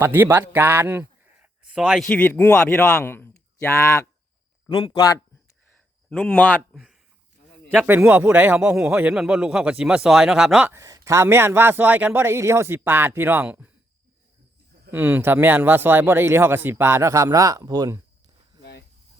ปฏิบัติการซอยชีวิตงัวพี่น้อง จากนุ่มกอดนุ่มหมอดจักเป็นงัวผู้ใดเขาบ่ฮู้เขาเห็นมันบ่ลูกเขาก็สิมาซอยเนาะครับเนาะถ้าแม่นว่าซอยกันบ่ได้อีหลีเขาสิปาดพี่น้อง อืมถ้าแม่นว่าซอยบ่ได้อีหลีเขาก็สิปาดเนาะครับเนาะพุ่น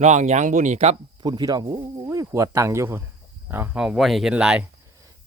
น้องยังบุนี่ครับพุ่นพี่น้องอุ้ยหัวตังอยู่พุ่นเอาเฮาบ่ให้เห็นลาย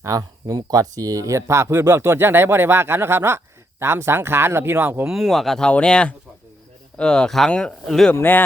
เอานุ่มกอดสิเฮ็ดภาพื้นเบื้องต้นจังไดบ่ได้ว่ากันเนาะครับเนาะ ตามสังขารล่ะพี่น้องผมงัวกะเท่าแน่เออขังลืมแน่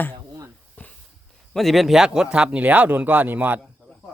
มันสิเป็นแผลกดทับนี่แหล้วโดนก้อนนี่หมอด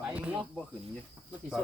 ไปเนาะบ่ขึ้นอยู่บ่สิสน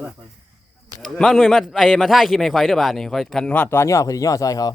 มาหนุ่ยมาไอ้มาท่ายคลิปให้ข่อยเด้อบาดนี่ข่อยคันฮอดตอนย่อข่อยสิย่อซอยเขา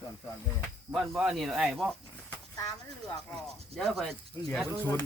สอนสอนไปบ่บ่นี่ไอ้บ่ตามันเหลือกออกเดี๋ยวค่อยมันเหลือมันชุน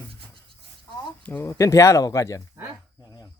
อ๋อโอ้เป็นแผลแล้วบ่ก่อนจันฮะอย่างอย่าง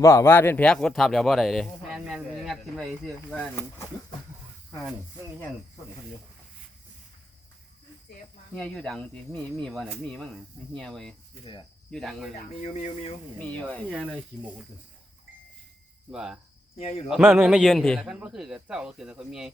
บ่ว่าเป็นแผลกดทับแล้วบ่ได้เด้แม่นแม่นงัดขึ้นไปซื่อว่านี่ห้านี่มันยังชุนคนอยู่เจ็บมาเฮียอยู่ดังติมีมีบ่น่ะมีมั้งน่ะเฮียไว้อยู่ดังมันมีอยู่มีอยู่มีอยู่มีอยู่ไว้นี่ยังเลยขี้หมูกจังว่าเนี่ยอยู่มาหนุ่ยมายืนพี่แล้วกันบ่คือกับเจ้าก็คือแต่คนเมีย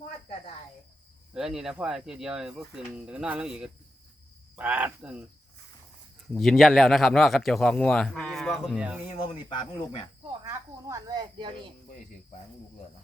มอดกระไดเออนี่แหละพ่อเที่ยวเดียวบ่ขึ้นแล้วก็นอนลงอีกก็ปาดนั่น ยืนยันแล้วนะครับเนาะครับเจ้าของงัวมียินว่าคนนี้ว่ามันนี่ปากมึงลูกแม่พ่อหาคู่นวลเลยเดี๋ยวนี้ไม่ได้ถือปากมึงลูกเลยนะ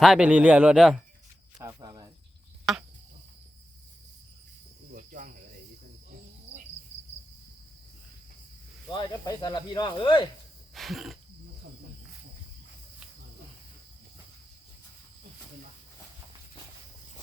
ท่ายไปเรื่อยๆเลยเด้อครับครับไปซอยกันไปสารพี่น้องเอ้ย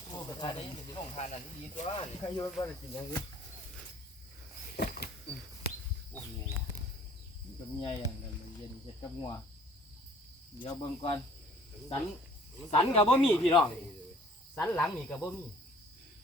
โอ้ประธานได้สิลงทานอันนี้ดีตัวนี่ ใครโยนว่าจะกินยังไง โอ้เมีย กับใหญ่อย่างนั้นมันเย็นเฮ็ดกับงัวเดี๋ยวเบิ่งก่อนสัน สันก็บ่มีพี่น้อง สันหลังนี่ก็บ่มี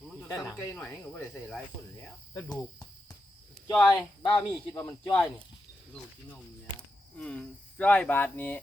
มันจะทำไกลหน่อยก็ไม่ได้ใส่หลายคนแล้วกระดูกจ้อยบ้ามีคิดว่ามันจ้อยนี่ลูกกินนมเนี่ยอืมจ้อยบาทนี้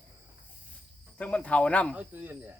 ถึงมันเท่าน้เอาตัวเรียนเนี่ย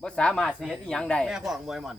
บ่สามารถสิเฮ็ดอีหยังได้แม่ของมวยมัน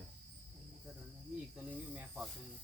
มีอีกตัวนึงอยู่แม่ขอตัวนึง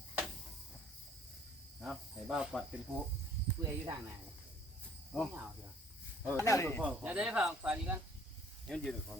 เนาะให้บ้าวกอดเป็นผู้เปื่อยอยู่ทางไหน เออแล้วพ่อเดี๋ยวได้ฟังฟังนี้กันยังยืนของ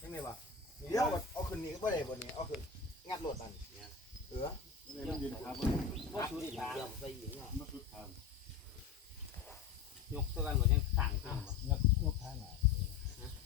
จังได๋วะเดี๋ยวเอาขึ้นนี้ก็ไม่ได้บนนี้เอาขึ้นงัดรถมันเออยังยืนครับบ่สุดอีกเดี๋ยวไปอีกเนาะมันสุดทายกตัวกันบ่ยังสั่งขึ้นบ่งัดยกทางไหน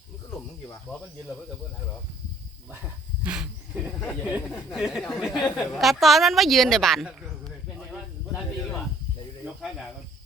มันก็หลุมมึงกี่วะบ่มันยืนแล้วมันก็บ่หนหรอกกระตอนมันว่ายืนเดี๋ยวบันเป็นไงว่าได้ปีกว่ายกขาหน้ากันแน่ใจอ๋อเด้อยกข้างหน้ากันเออเอาเอายกข้างหนกันไมอดมอดเดี๋ยวเดี๋ยวเดี๋ยวโอ้มันมันนั่นเป็นสา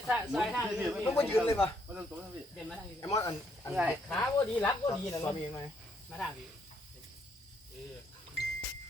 ยสายทางมันต้องมายืนเลยป่ะมันต้องตรงนั้นพี่เดินมาทางนี้ไอ้มอสอันอันไงขาบ่ดีหลังบ่ดีนั่นสามันมีไหมมาทางนี้เออ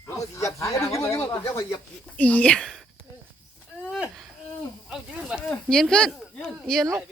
มันเหยียบขี้แล้วพี่มึงมึงมึงจะไปเหยียบขี้อีเอายืนมายืนขึ้นยืนลูก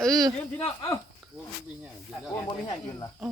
เออยืนพี่น้องเอา ว่ามันไม่แห้งยืนว่ามันไม่แห้งยืนล่ะอ๋อ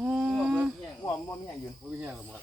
ว่ามันไม่แห้งยืนไม่แห้งหรอกมั้ง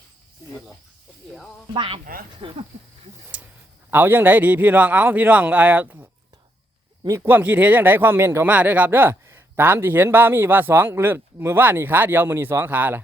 ยืนเหรอบาดเอาจังไดดีพี่น้องเอาพี่น้องเอ่อมีความคิดเห็นจังไดคอมเมนต์เข้ามาเด้อครับเด้อตามที่เห็นบ้ามีว่าสองเลือมือว่านี่ขาเดียวมือนี่สองขาล่ะ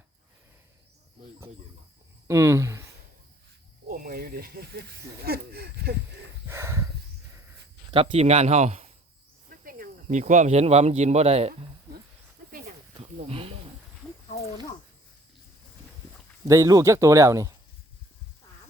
ไม่ไม่ยืนอืมโอ้เมื่อยอยู่ดิกับทีมงานเฮามันเป็นยังไงมีความเห็นว่ามันยืนบ่ได้มัน เป็นยังหลงมันเอาเนาะได้ลูกจักตัวแล้วนี่สาม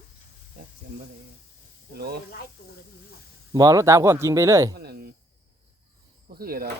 เสียงบ่ได้ฮัลโหลเป็นไล่ตัวเลยนี่เนาะบอกเราตามความจริงไปเลย มันนั่นบ่คือดอก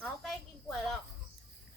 เอาใกล้กินกล้วยแล้ว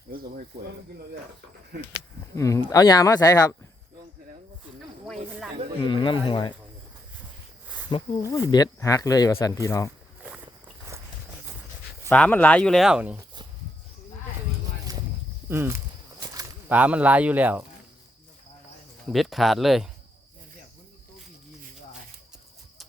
เออก็ไม่กลัวกินเราเลยอืมเอายามาใส่ครับ ลงคือแล้วมันบ่ขึ้นน้ำหวยมันหลังอืมน้ำหวยโอ้ยเบ็ดหักเลยว่าสันพี่น้องปลามันหลายอยู่แล้วนี่ อืมปลามันหลายอยู่แล้ว เบ็ดขาดเลย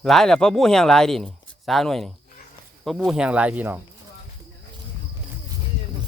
หลายแหละปลาบูแห้งหลายดินี่ซาหน่วยนี่ปลาบูแห้งหลายพี่น้อง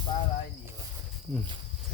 ปลาลายดีว่ะ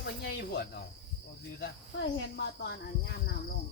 มันใหญ่ปวดเนาะเอาซื้อซะเคยเห็นมาตอนอันย่ามน้ำลง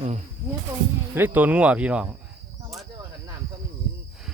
อืมเนี่ยตัวใหญ่เล็กตัวงัวพี่น้องว่าจะว่าขันน้ำซ้ำหิน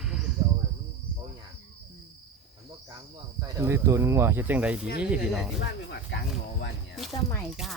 มันเป็นเดาเลยมันเอาหยาบมั นบ่กลางม่วงใส่เล็กตัวงัวเฮ็ดจังไดดีพี่น้องที่บ้านมีหัดกลางหมอวันเนี่ยที่จะใหม่จ้า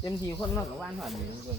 เต็มทีคนนอกกับว่านหอดหนึ่งคน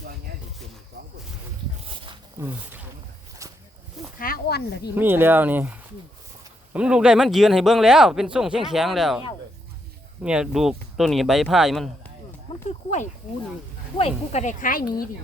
ตัวเงี้ยสิจุ่มสองคนขาอ่อนเหรอที่มีแล้วนี่มันลูกได้มันยืนให้เบิ่งแล้ว เป็นทรงแข็งแข็งๆแล้ว เนี่ยดูตัวนี้ใบพายมัน มันคือกล้วยคูนี่กล้วยคูก็ได้ขายหนี้ดิ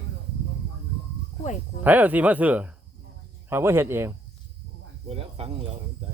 กล้วยคูไผเอาสิมาซื้อ หาว่าเฮ็ดเองบ่แล้วฟังแล้วเข้าใจ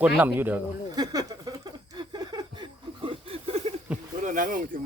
ก้นน้ำอยู่เด้อบ่โดนนังลงถิ่ม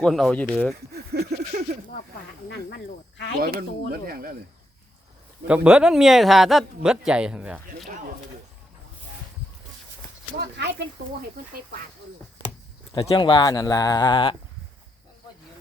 ก้นเอาอยู่เด้อว่าป่านั่นมันโหลดขายร้อยเป็มันนตัวเบิดโหลแห้ดงแล้วนี่ก็เบิดมันเมียท่าถ้าเบิดใจซั่นแหละว่าขายเป็นตัวให้เพิ่นไปปาดเอาโหลดก็จังว่านั่นล่ะ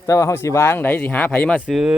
แต่ว่าเฮาสิวางไดสิหาไผมาซื้อ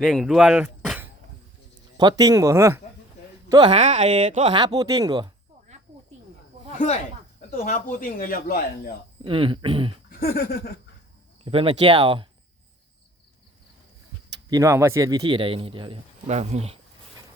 เร่งด่วนพอติ้งบ่เหรอโทรหาไอ้โทรหาผู้ติ้งดูโทรหาผู้ติ่งผู้ทอดเฮ้ยมันตู้หาปูติ้งก็เรียบร้อยนั่นแหล้วอืมให้เพิ่นมาแก้เอาพี่น้องว่าเสียดวิธีใดนี่เดี๋ยวเดี๋ยวบ่มี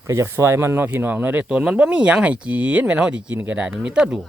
ก็อยากซอยมันเนาะพี่น้องเนาะได้ตนมันบ่มีหยังให้กินแม่นเฮาสิกินก็ได้นี่มีแต่ดู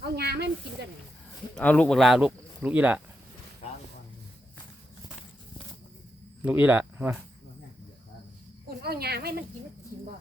เอางาไม่มันกินกันเอาลูกบักลาลูกลูกอีหละ ลูกอีหละมาอุ่นเอางาไม่มันกินมันกินบ่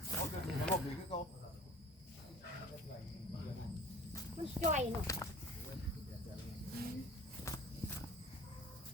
มันจ่อยเนาะ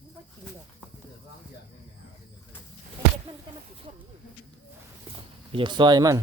มันก็กินดอกแต่เด็กมันก็มาติดชนอยากซอยมัน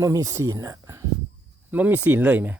มันมีศีลอะมันมีศีลเลยไหม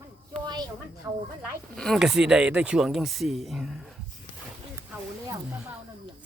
มันจ่อยเอามันเท่ามันหลายปีมันก็สิได้ได้ช่วงจังสี่มันเท่าแล้วก็เบาแล้วเนี่ย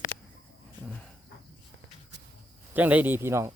จังได้ดีพี่น้อง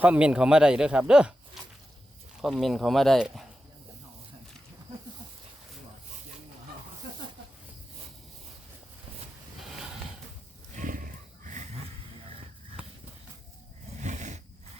คอมเมนต์เขามาได้เด้อครับเด้อคอมเมนต์เขามาได้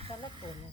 ตอนละตัวเนี่ย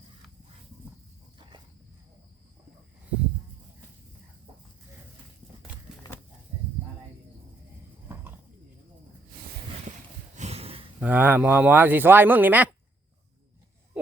อ่าหมอหมอสิซอยมึงนี่ไหม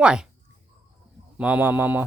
ว้ายหมอหมอหมอหมอ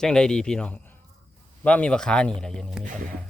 จังได้ดีพี่น้อง ว่ามีราคานี่แหละอย่างนี้มีปัญหา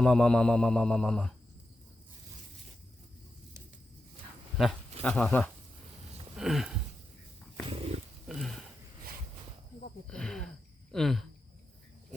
มมามามามามามามามา อะมามาอืม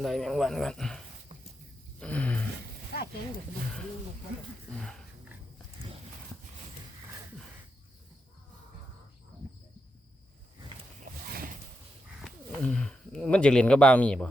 ได้แมงวันกันมันจะเรียนก็บ้ามีบ่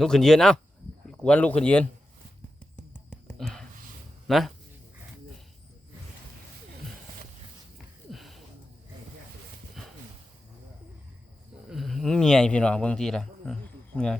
ลุกขึ้นยืนเอ้ากวนลุกขึ้นยืนนะเมียพี่น้องบางทีละเมีย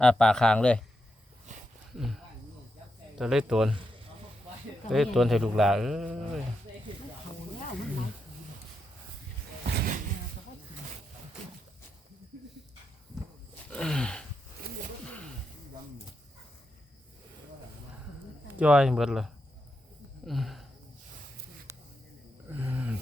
อ่าปากคางเลยอืมจะได้ตวนจะได้ตวนใส่ลูกหลาเอ้ยอาแล้วมั จ้อยเบิดเลย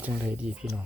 จังไรดีพี่น้อง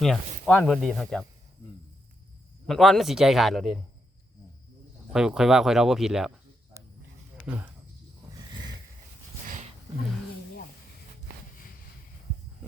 เนี่ยอ้อนเบิดดีเขาจับ มันอ้อนไม่สีใจขาดหรอเด่นคอยคอยว่าคอยเราว่าผิดแล้ว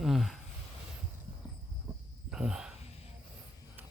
อืม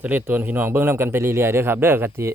จะเล่นตัวพี่น้องเบิ้งน้ำกันไปเรื่อยๆเด้อครับ เด้อกะทิ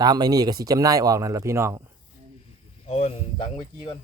ตามไอ้นี่ก็สิจำหนายออกนั่นแหละพี่น้องเอาอันดังไว้กี้ก่อน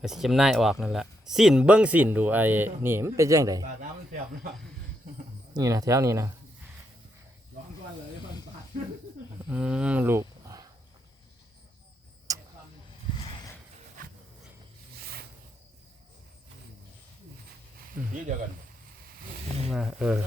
ก็สิจำหน่ายออกนั่นแหละสิ้นเบิ้งสิ้นดูไอ้นี่มันเป็นจังไดปากน้ำมันแสบนะนี่นะแถวนี้นะอืมลูกนี่เดียวกัน มาเออ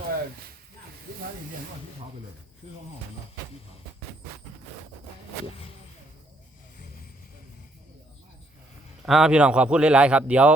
อ่าพี่น้องขอพูดหลายๆครับ เดี๋ยว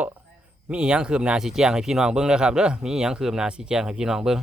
มีอีหยังคืบหน้าสิแจ้งให้พี่น้องเบิ่งเลยครับเด้อมีอีหยังคืบหน้าสิแจ้งให้พี่น้องเบิ่ง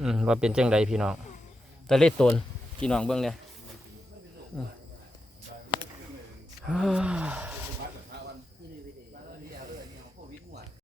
อืมว่าเป็นจังใดพี่น้อง แต่เล็ดตนพี่น้องเบิ่งเนี่ย